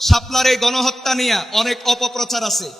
শাপলার এই গণহত্যা নিয়ে অনেক অপপ্রচার আছে।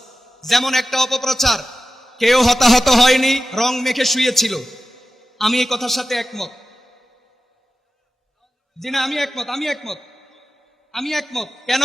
যেমন একটা অপপ্রচার, কেউ হতাহত হয়নি, রং মেখে শুয়েছিল। আমি এই কথার সাথে একমত। জি না আমি একমত আমি একমত। আমি একমত। কেন?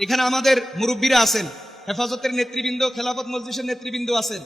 এখানে আমাদের মুরব্বীরা আছেন, হেফাজতের নেতৃবৃন্দ, খেলাফত মজলিসের নেতৃবৃন্দ আছেন।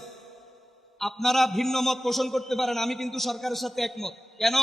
আপনারা ভিন্ন মত পোষণ করতে পারেন, আমি কিন্তু সরকারের সাথে একমত। কেন?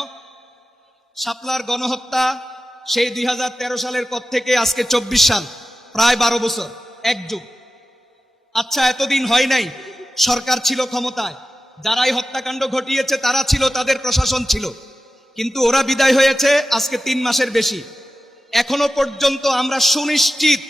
শাপলার গণহত্যা সেই দুই হাজার তেরো সালের পর থেকে আজকে চব্বিশ সাল, প্রায় বারো বছর, এক যুগ। আচ্ছা এতদিন হয় নাই, সরকার ছিল ক্ষমতায়। যারাই হত্যাকাণ্ড ঘটিয়েছে, তারা ছিল, তাদের প্রশাসন ছিল। কিন্তু ওরা বিদায় হয়েছে আজকে তিন মাসের বেশি। এখনও পর্যন্ত আমরা সুনিশ্চিত,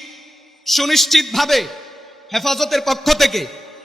সুনিশ্চিতভাবে হেফাজতের পক্ষ থেকে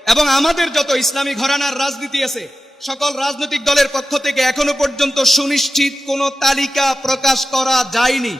এবং আমাদের যত ইসলামী ঘরানার রাজনীতি আছে সকল রাজনৈতিক দলের পক্ষ থেকে এখনও পর্যন্ত সুনিশ্চিত কোনো তালিকা প্রকাশ করা যায়নি।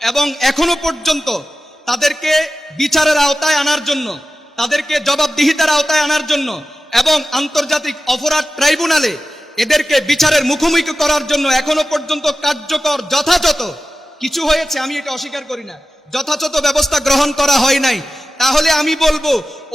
এবং এখনও পর্যন্ত তাদেরকে বিচারের আওতায় আনার জন্য, তাদেরকে জবাবদিহিতার আওতায় আনার জন্য এবং আন্তর্জাতিক অপরাধ ট্রাইব্যুনালে এদেরকে বিচারের মুখোমুখি করার জন্য এখনও পর্যন্ত কার্যকর যথাযথ কিছু হয়েছে, আমি এটা অস্বীকার করি না, যথাযথ ব্যবস্থা গ্রহণ করা হয় নাই। তাহলে আমি বলব,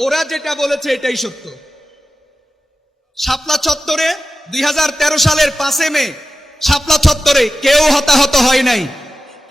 ওরা যেটা বলেছে এটাই সত্য। শাপলা চত্বরে দুই হাজার তেরো সালের পাঁচে মে শাপলা চত্বরে কেউ হতাহত হয় নাই,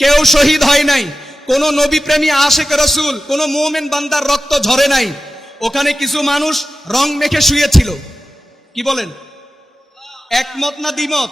কেউ শহীদ হয় নাই, কোন নবী প্রেমী আশেক রসুল, কোন মোমেন বান্দার রক্ত ঝরে নাই, ওখানে কিছু মানুষ রং মেখে শুয়েছিল। কি বলেন? একমত না দ্বিমত?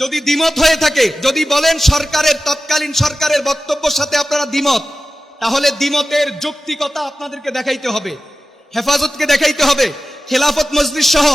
যদি দ্বিমত হয়ে থাকে, যদি বলেন সরকারের, তৎকালীন সরকারের বক্তব্যের সাথে আপনারা দ্বিমত, তাহলে দ্বিমতের যৌক্তিকতা আপনাদেরকে দেখাইতে হবে, হেফাজতকে দেখাইতে হবে। খেলাফত মজলিস সহ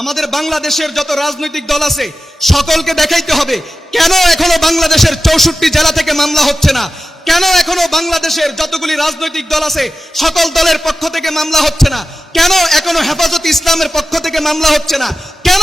আমাদের বাংলাদেশের যত রাজনৈতিক দল আছে, সকলকে দেখাইতে হবে, কেন এখনও বাংলাদেশের চৌষট্টি জেলা থেকে মামলা হচ্ছে না? কেন এখনও বাংলাদেশের যতগুলি রাজনৈতিক দল আছে, সকল দলের পক্ষ থেকে মামলা হচ্ছে না? কেন এখনও হেফাজত ইসলামের পক্ষ থেকে মামলা হচ্ছে না? কেন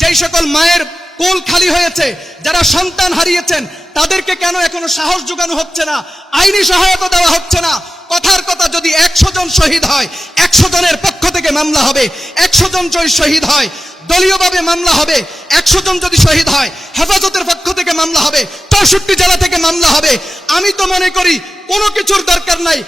যেই সকল মায়ের কোল খালি হয়েছে, যারা সন্তান হারিয়েছেন তাদেরকে কেন এখনও সাহস যোগানো হচ্ছে না? আইনি সহায়তা দেওয়া হচ্ছে না। কথার কথা যদি একশো জন শহীদ হয়, একশো জনের পক্ষ থেকে মামলা হবে। একশো জন শহীদ হয়, দলীয়ভাবে মামলা হবে। একশো জন যদি শহীদ হয়, হেফাজতের পক্ষ থেকে মামলা হবে। চৌষট্টি জেলা থেকে মামলা হবে। আমি তো মনে করি কোনো কিছুর দরকার নাই।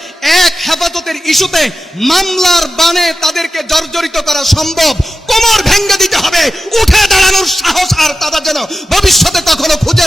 এক হেফাজতের ইস্যুতে মামলার বানে তাদেরকে জর্জরিত করা সম্ভব। কোমর ভেঙ্গে দিতে হবে। উঠে দাঁড়ানোর সাহস আর তারা যেন ভবিষ্যতে কখনো খুঁজে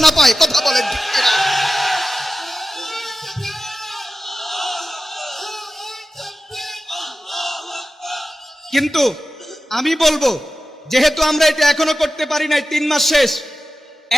কিন্তু আমি বলব, যেহেতু আমরা এটা এখনও করতে পারি নাই, তিন মাস শেষ।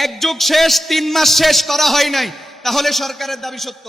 এক যুগ শেষ, তিন মাস শেষ করা হয় নাই। তাহলে সরকারের দাবি সত্য।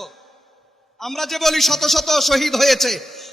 আমরা যে বলি শত শত শহীদ হয়েছে,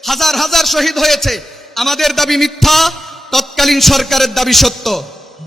হাজার হাজার শহীদ হয়েছে, আমাদের দাবি মিথ্যা, তৎকালীন সরকারের দাবি সত্য।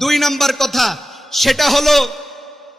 দুই নাম্বার কথা, সেটা হলো,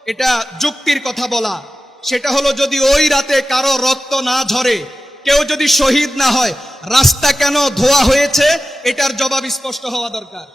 এটা যুক্তির কথা বলা। সেটা হলো যদি ওই রাতে কারও রক্ত না ঝরে, কেউ যদি শহীদ না হয় রাস্তা কেন ধোয়া হয়েছে? এটার জবাব স্পষ্ট হওয়া দরকার।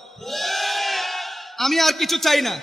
আমি আর কিছু চাই না।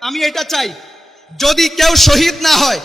আমি এটা চাই, যদি কেউ শহীদ না হয়,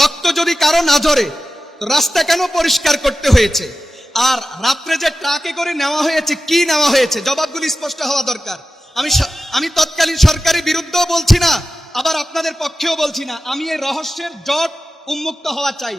রক্ত যদি কারও না ঝরে রাস্তা কেন পরিষ্কার করতে হয়েছে? আর রাত্রে যে ট্রাকে করে নেওয়া হয়েছে, কি নেওয়া হয়েছে? জবাবগুলি স্পষ্ট হওয়া দরকার। আমি আমি তৎকালীন সরকারের বিরুদ্ধেও বলছি না, আবার আপনাদের পক্ষেও বলছি না। আমি এই রহস্যের জট উন্মুক্ত হওয়া চাই।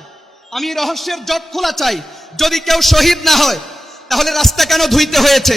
আমি রহস্যের জট খোলা চাই, যদি কেউ শহীদ না হয় তাহলে রাস্তা কেন ধুইতে হয়েছে?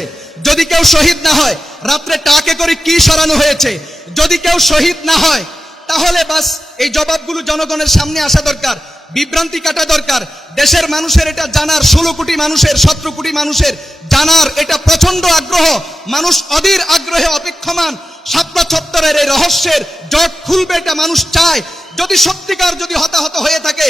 যদি কেউ শহীদ না হয়, রাত্রে টাকে করে কি সরানো হয়েছে? যদি কেউ শহীদ না হয়, তাহলে বাস এই জবাবগুলো জনগণের সামনে আসা দরকার, বিভ্রান্তি কাটা দরকার। দেশের মানুষের এটা জানার, ষোলো কোটি মানুষের, সতেরো কোটি মানুষের জানার এটা প্রচণ্ড আগ্রহ। মানুষ অধীর আগ্রহে অপেক্ষমান সাপলা চত্বরের এই রহস্যের জট খুলবে এটা মানুষ চায়। যদি সত্যিকার যদি হতাহত হয়ে থাকে,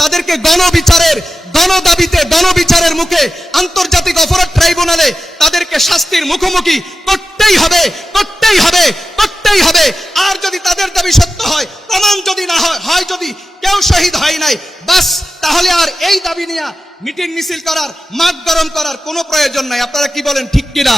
তাদেরকে গণবিচারের, গণদাবিতে, গণবিচারের মুখে আন্তর্জাতিক অপরাধ ট্রাইব্যুনালে তাদেরকে শাস্তির মুখোমুখি করতেই হবে করতেই হবে করতেই হবে। আর যদি তাদের দাবি সত্য হয়, প্রমাণ যদি না হয় হয় যদি কেউ শহীদ হয় নাই, বাস, তাহলে আর এই দাবি নিয়ে মিটিং মিছিল করার, মাঠ গরম করার কোনো প্রয়োজন নাই। আপনারা কি বলেন, ঠিক কিনা?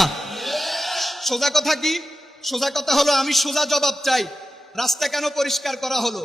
সোজা কথা কি? সোজা কথা হলো, আমি সোজা জবাব চাই। রাস্তা কেন পরিষ্কার করা হলো?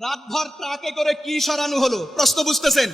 রাতভর ট্রাকে করে কি সরানো হলো? প্রশ্ন বুঝতেছেন?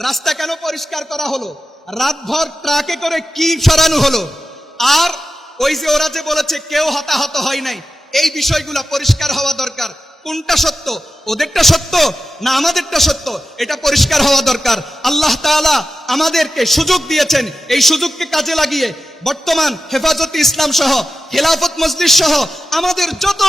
রাস্তা কেন পরিষ্কার করা হলো? রাতভর ট্রাকে করে কি সরানো হলো? আর ওই যে ওরা যে বলেছে, কেউ হতাহত হয় নাই। এই বিষয়গুলো পরিষ্কার হওয়া দরকার। কোনটা সত্য? ওদেরটা সত্য না আমাদেরটা সত্য? এটা পরিষ্কার হওয়া দরকার। আল্লাহ তাআলা আমাদেরকে সুযোগ দিয়েছেন। এই সুযোগকে কাজে লাগিয়ে বর্তমান হেফাজতে ইসলাম সহ, খেলাফত মজলিস সহ, আমাদের যত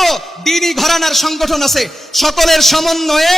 দিনই ঘরানার সংগঠন আছে, সকলের সমন্বয়ে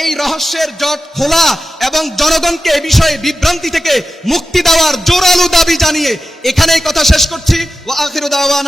এই রহস্যের জট খোলা এবং জনগণকে এ বিষয়ে বিভ্রান্তি থেকে মুক্তি দেওয়ার জোরালো দাবি জানিয়ে এখানেই কথা শেষ করছি। ও আখির দাওয়ান।